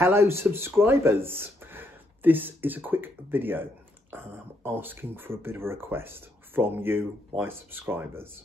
Hello subscribers. This is a quick video um, asking for a bit of a request from you, my subscribers.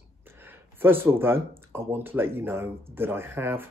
First of all though, I want to let you know that I have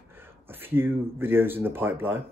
a few videos in the pipeline,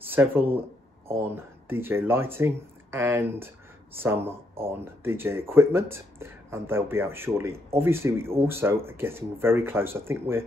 several on DJ lighting and some on DJ equipment and they'll be out shortly. Obviously we also are getting very close. I think we're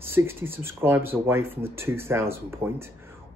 60 subscribers away from the 2000 point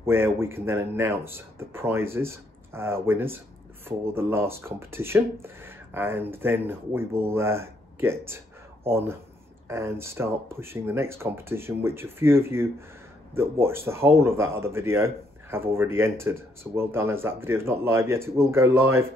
where we can then announce the prizes, uh, winners for the last competition. And then we will uh, get on and start pushing the next competition, which a few of you that watched the whole of that other video have already entered. So well done as that video is not live yet. It will go live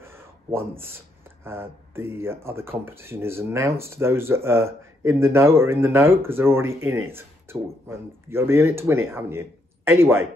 once uh, the other competition is announced. Those that are in the know are in the know because they're already in it. To, and you got to be in it to win it, haven't you? Anyway,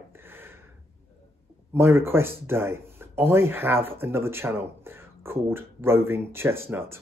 my request today, I have another channel called Roving Chestnut,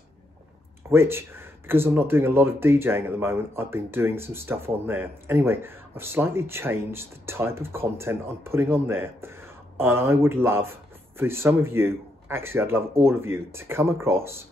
which, because I'm not doing a lot of DJing at the moment, I've been doing some stuff on there. Anyway, I've slightly changed the type of content I'm putting on there. And I would love for some of you, actually I'd love all of you, to come across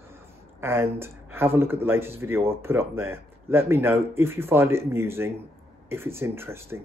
and have a look at the latest video I've put up there. Let me know if you find it amusing, if it's interesting.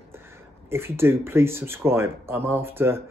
If you do, please subscribe. I'm after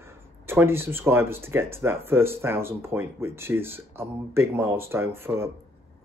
20 subscribers to get to that first thousand point, which is a big milestone for,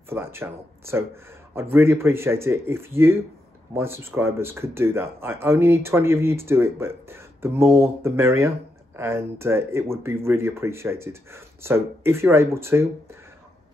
for that channel. So I'd really appreciate it if you, my subscribers, could do that. I only need 20 of you to do it, but the more, the merrier, and uh, it would be really appreciated. So if you're able to,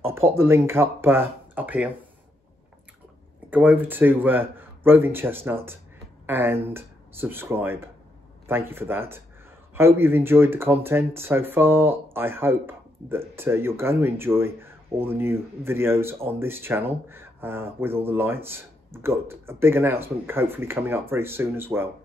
I'll pop the link up uh, up here. Go over to uh, Roving Chestnut and subscribe. Thank you for that. Hope you've enjoyed the content so far. I hope that uh, you're going to enjoy all the new videos on this channel uh, with all the lights. We've got a big announcement hopefully coming up very soon as well.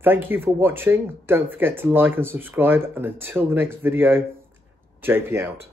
Thank you for watching. Don't forget to like and subscribe. And until the next video, JP out.